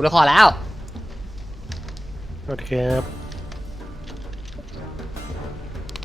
กูจะขอแล้วโอเคครับ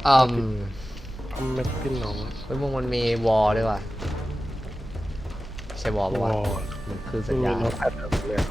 อืมพอมเม็ดพี่น้องเฮ้ยมึงมันมีวอลด้วยว่ะใช่วอลวปะอวะลมันคือสัซึ่ญงมีญาณโน้ตแพดแบบเนี้ย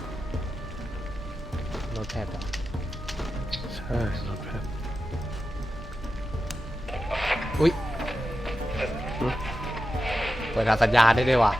โน้ตแพดอะใช่โน้ตแพดอุ้ยเปิดหาสัญญาณได้ด้วยว่ะ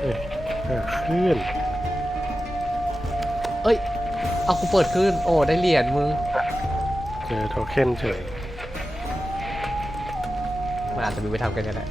เอ้ยอะขึ้น เอ้ย เอากูเปิดขึ้น โอ้ ได้เหรียญมึง เจอโทเค็นเฉยมันอาจจะมีไปทำกันก็ได้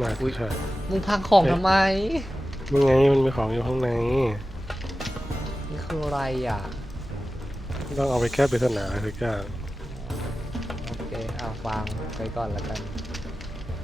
น่าอุ๊จะยใช่มึงพังของทำไมมึงไงมันมีของอยู่ข้างใน นี่คืออะไรอะ ต้องเอาไปแก้ปริศนาอะไรสักอย่างโอเค เอาฟังไปก่อนแล้วกัน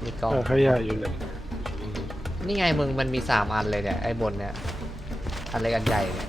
มีกล่อง เออขยะอยู่ไหนอืมนี่ไงมึงมันมีสามอันเลยเนี่ย ไอ้บนเนี่ย อันเล็กอันใหญ่เนี่ย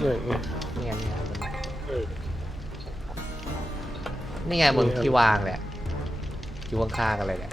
เนี่ยเนี่ยนี่ไงนี่ไงบนเออ นี่ไงมึงนี่อันที่วางเนี่ยอยู่ข้างๆกันเลยเนี่ย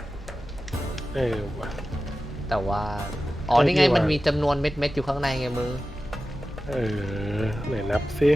เออว่ะ แต่ว่า อ๋อ นี่ไง ที่วาง มันมีจำนวนเม็ดเม็ดๆอยู่ข้างในไงมึง เออไหนนับสิ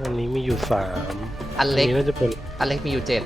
อันนี้มีอยู่สามอันเล็ก นี้น่าจะเป็นอันเล็กมีอยู่เจ็ด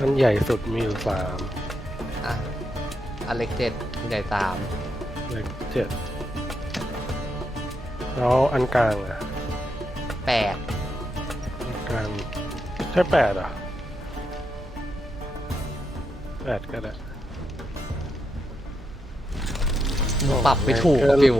อันใหญ่สุดมีอยู่สามอะ อันเล็กเจ็ดอันใหญ่สามเลขเจ็ด แล้วอันกลางอะแปดอันกลางใช่แปดเหรอะแปดก็ได้มึงปรับไม่ถูกเออะอฟิว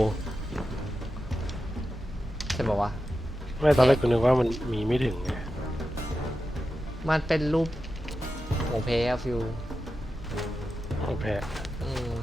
ใช่ปะวะ ไม่ตอนแรกกูนึกว่ามันมีไม่ถึงไงมันเป็นรูปโอเพอะฟิวโอแพดอืม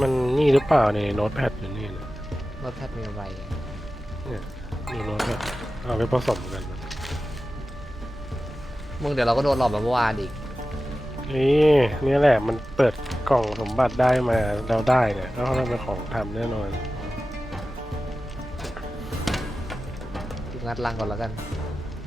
มันนี่หรือเปล่าในโน้ตแพดอยู่นี่นะ รถแพทมีอะไรอะเนี่ยมีโน้ตแพดเอาไปผสมกันนะมึงเดี๋ยวเราก็โดนหลอกแบบเมื่อวานอีก นี่นี่แหละมันเปิดกล่องสมบัติได้มาเราได้เนี่ยก็ต้องเป็นของทำแน่นอนงัดลังก่อนแล้วกัน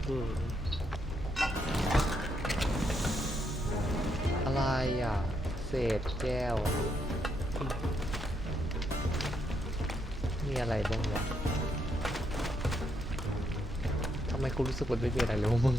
อืมอะไรอะ เศษแก้ว มีอะไรบ้างวะทำไมกูรู้สึกว่าไม่มีอะไรเลยวะมึง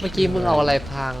เมื่อกี้มึงเอาอะไรพัง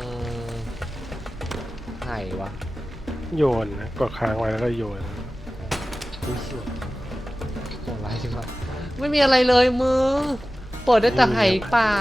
ไห่วะโยนนะกดค้างไว้แล้วก็โยนอุ้ยสวยโหดร้ายจริงวะไม่มีอะไรเลยมึง เปิดได้แต่ไห่เปล่า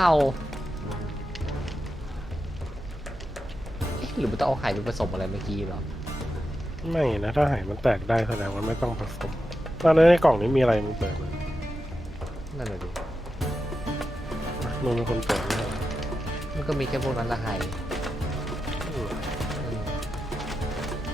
เอ๊ะหรือมันต้องเอาไห่ไปผสมอะไรเมื่อกี้เหรอ ไม่นะถ้าหายมันแตกได้แสดงว่าไม่ต้องผสมตอนนี้ในกล่องนี้มีอะไรมึงเปิดมานั่นแหละดิมึงเป็นคนเปิดเนี่ยมันก็มีแค่พวกนั้นละไห่อืมอืม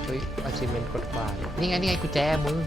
เฮ้ยอาชิเมนกดบาร์นี่ไงนี่ไงกุญแจมึง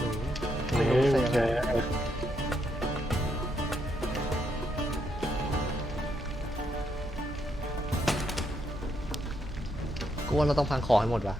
อืมไม่รู้นี่ใส่อะไรแกกูว่าเราต้องพังของให้หมดว่ะ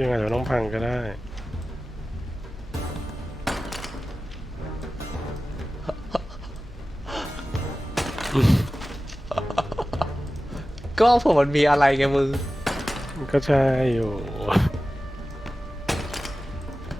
ยังไงเดี๋ยวต้องพังก็ได้ก็ผมมันมีอะไรไงมึงมันก็ใช่อยู่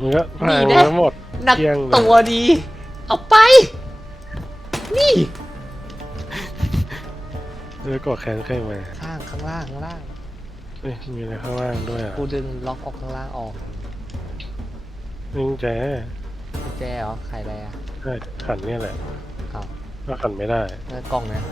มึงก็พังนี่นะทั้งหมดหนักเที่ยงเลยตัวดี เอาไป นี่แล้วกดแขนใครมาข้างข้างล่างข้างล่าง เอ้ยมีอะไรข้างล่างด้วยอะกูดึงล็อกออกข้างล่างออกนี่แจกุญแจเหรอใครอะไรอะใช่ขันเนี่ยแหละเอาก็ขันไม่ได้แล้วกล่องนะ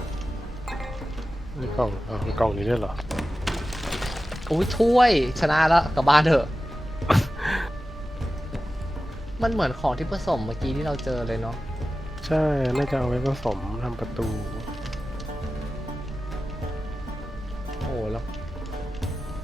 นี่กล่องอ๋อมีกล่องนี้ด้วยเหรออุ้ยถ้วยชนะแล้วกลับบ้านเถอะ มันเหมือนของที่ผสมเมื่อกี้ที่เราเจอเลยเนาะ ใช่น่าจะเอาไว้ผสมทำประตู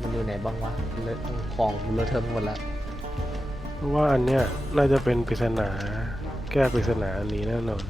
มันอยู่ไหนบ้างวะเลอะของเลอะเทอะหมดแล้วเพราะว่าอันเนี้ยน่าจะเป็นปริศนา แก้ปริศนาอันนี้แน่นอน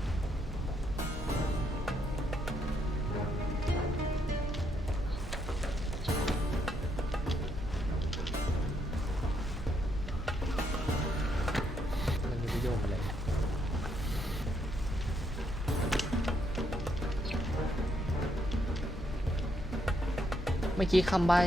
เมื่อกี้คำใบ้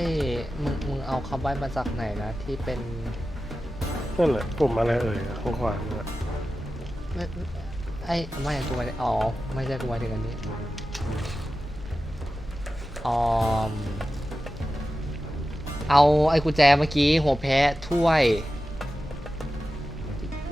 มึงมึงเอาคำใบ้มาจากไหนนะที่เป็นนั่นแหละปุ่มอะไรเอ่ยข้างขวาเนี่ยไม่ไอ้ไม่กูไม่ได้อ๋อไม่ใช่กูหมายถึงอันนี้อ๋อมเอาไอ้กุญแจเมื่อกี้หัวแพ้ถ้วย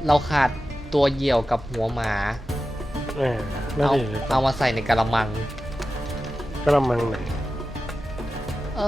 เราขาดตัวเหยี่ยวกับหัวหมาแหมน่าเอาจะอยู่ในเอามาใส่ในกระมัง กระมังไหน เอ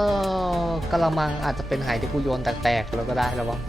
อกระมังอาจจะเป็นไหที่กูโยนแตกๆแล้วก็ได้แล้วมั้ง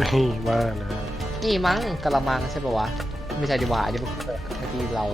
นี่บ้านะนี่มั้งกระมังใช่ปะวะไม่ใช่ดีกว่าอันนี้มันที่เรา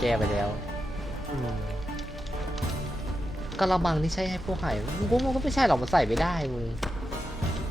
แก้ไปแล้วอืมกระมังนี่ใช่ให้พวกไหกูมันก็ไม่ใช่หรอกมันใส่ไม่ได้มึง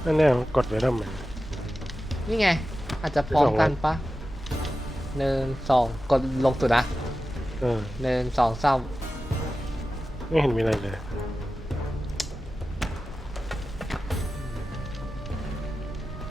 นั่นเนี่ยมันกดไว้ทำไมนี่ไง อาจจะพร้อมกันปะหนึ่งสองกดลงสุดนะเออหนึ่งสองสามไม่เห็นมีอะไรเลย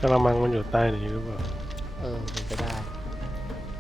กระมังมันอยู่ใต้นี้หรือเปล่าเออมันจะได้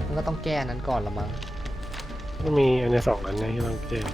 มันก็ต้องแก้อันนั้นก่อนละมั้งก็มีอันเนี้ยสองอันเนี้ยที่ต้องเจอ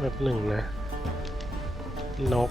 แบบหนึ่งนะ นก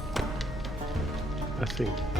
กับสิงโต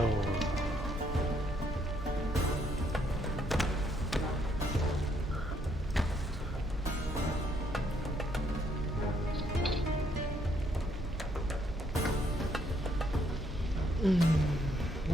อืม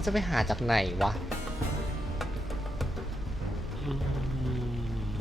มันจะไปหาจากไหนวะอืม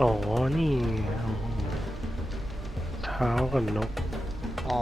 อ๋อ นี่อ๋อเท้ากับนกอ๋อ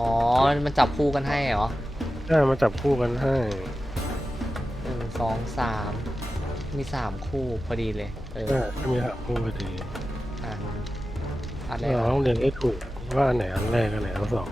มันจับคู่กันให้เหรอได้มาจับคู่กันให้ หนึ่งสองสามมีสามคู่พอดีเลย เออได้ก็มีสามคู่พอดีอะอันแรกเราต้องเรียนให้ถูกว่าอันไหนอันแรกอันไหนอันสอง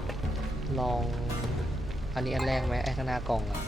ลอง อันนี้อันแรกไหมไอ้ข้างหน้ากล่องอะ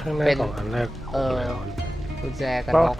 ข้างหน้าเป็น ของอันแรกเออแล้วกุญแจกับก็นก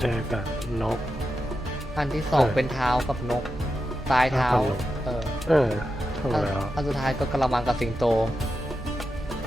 แจกับนก อันที่สองเออเป็นเท้ากับนกปลายเท้า เท้ากับนก เออเออถูกอันแล้วอันสุดท้ายก็กระมังกับสิงโต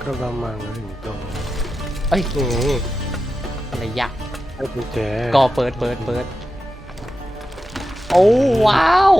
ก็ประมังถึงโตเอ้ยนี่อะไรยะให้กุญแจก็เปิดเปิดเปิดโอ้ว้าว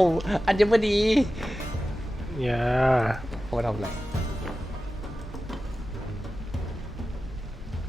อัญมณียา โอ้ทำอะไร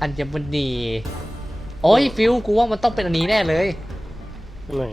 อัญมณีโอ้ยฟิวกูว่ามันต้องเป็นอันนี้แน่เลยไหน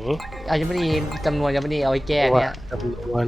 อัญมณีจำนวนอัญมณีเอาไว้แก้ว่าเนี่ยจำนวน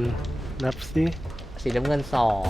นับสิสีน้ำเงินสอง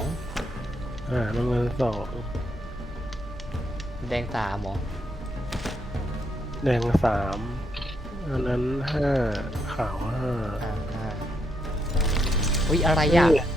อ่าน้ำเงินสองแดงสามเหรอแดงสามอันนั้นห้าขาวห้าอ่าอ่าอุ้ยอะไรอะเอ้ย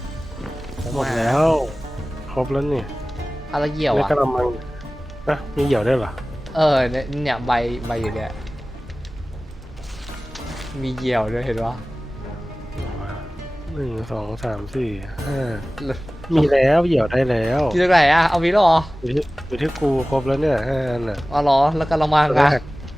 หมดแล้ว ครบแล้วนี่อะไรเหี่ยวแล้วอะ กระมังนะมีเหยี่ยวได้วยเหรอเออเนี่ยเนี่ยใบใบอยู่เนี่ยมีเหี่ยวด้วยเห็นปะหนึ่งสองสามสี่ห้ามีแล้วเหยี่ยวได้แล้วที่ตรงไหนอะเอามีแล้วเหรออยู่ที่อยู่ที่กูครบแล้วเนี่ยห้าอันน่ะอ๋อเหรอแล้วกระมังแรอะก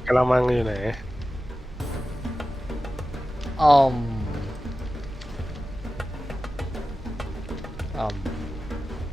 กระมังอยู่ไหนอืมอืม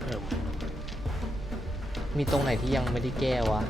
เออมีตรงไหนที่ยังไม่ได้แก้วะ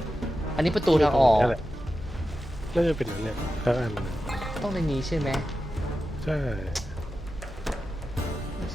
อันนี้ประตูทางออกนั่นแหละน่าจะเป็นอันเนี่ยสักอันหนึ่งต้องในนี้ใช่ไหมใช่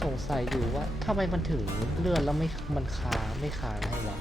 สงสัยอยู่ว่าทำไมมันถึงเลื่อนแล้วไม่ มันค้างไม่ค้างให้วะ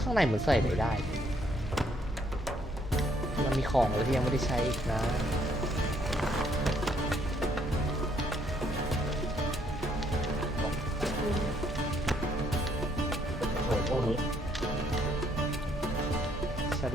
ข้างในเหมือนใส่ไหนได้ มันมีของอะไรที่ยังไม่ได้ใช้อีกนะ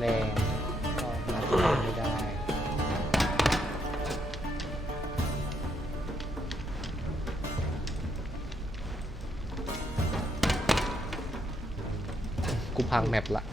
แสดงก็นับไม่ได้กูพังแมปละ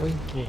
อุ้ยนี่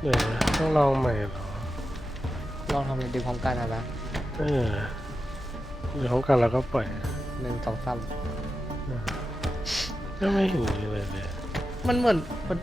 เดี๋ยวนะต้องลองใหม่เหรอ ลองทำอะไรดีพร้อมกันนะนะเออเดี๋ยวของกันเราก็ปล่อยหนึ่งสองสามก็ไม่เห็นมีอะไรเลยมันเหมือนมัน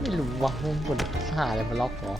ไม่รู้ว่ามันเหมือนหาอะไรมาล็อกเหรอ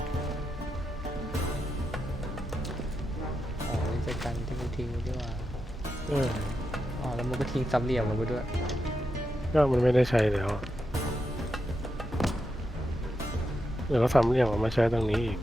อ๋อนี่จะกันที่มันทิ้งไว้ด้วยว่าเอออ๋ออ๋อแล้วมันก็ทิ้งสามเหลี่ยมลงไปด้วย ก็มันไม่ได้ใช้แล้วเดี๋ยวก็สามเหลี่ยมเอามาใช้ตรงนี้อีก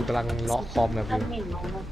กูกำลังเลาะคอมแบบอท่านยู่หมิ่นลงมา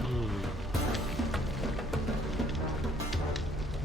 อืม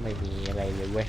ไม่มีอะไรเลยเว้ย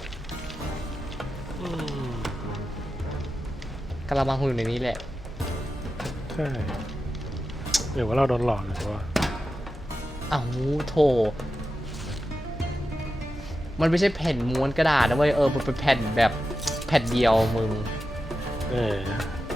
อืมกระมังคงอยู่ในนี้แหละ ใช่หรือว่าเราโดนหลอกหรือว่าอ้าวโถ มันไม่ใช่แผ่นม้วนกระดาษนะเว้ยเออ มันเป็นแผ่นแบบแผ่นเดียวมึง เออ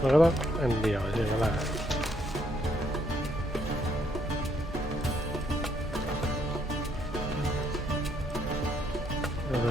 มันก็ต้องอันเดียวใช่ไหมล่ะ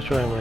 ช่วยไหม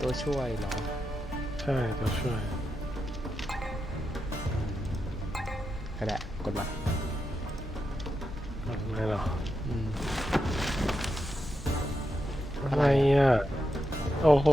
ตัวช่วยเหรอ ใช่ตัวช่วยก็ได้กดมาไม่หรอกอืมอะไรอะ โอ้โห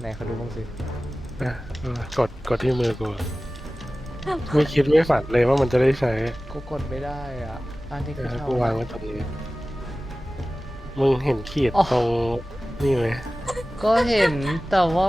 ไหนเขาดูบ้างสิอะเออกดกดที่มือกูอะไม่คิดไม่ฝันเลยว่ามันจะได้ใช้ก็กดไม่ได้อะ อันนี้เอคืออเท่ากูวางไว้ตรงนี้ มึงเห็นขีดอ๋อตรงนี่ไหมก็เห็นแต่ว่า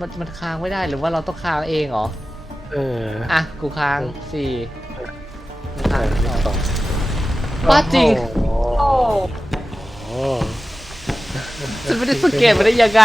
มันมันค้างไม่ได้หรือว่าเราต้องค้างเองเหรอ เอออะ กูค้างสี่ค้างเลสของสองบ้าจริง โอ้โอ้โหฉันไม่ได้สังเกตมาได้ยังไง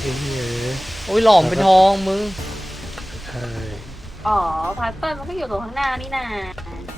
ไอ้เหี้ยโอ้ยหลอมเป็นทองมึง ใช่อ๋อพาสเตอร์มันก็อยู่ตรงข้างหน้านี่นาอืมไม่ใช่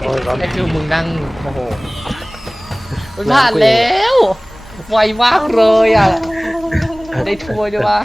โอ้ยร้อน นี่คือมึงนั่งโอ้โหมันผ่านแล้วไวมากเลยอะ ได้ถ้วยด้วยวะ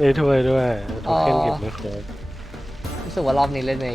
ได้ถ้วยด้วยอ๋ทุอกเข่นเก็บไม่ครบรู้สึกว่ารอบนี้เล่นใน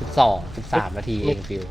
สิบสองสิบสามนาทีเองฟิล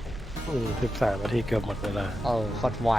สิบสามนาทีเกือบหมดเวลา เออโคตรไว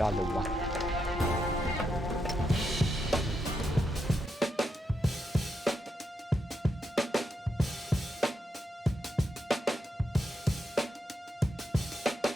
ยอดเลยวะ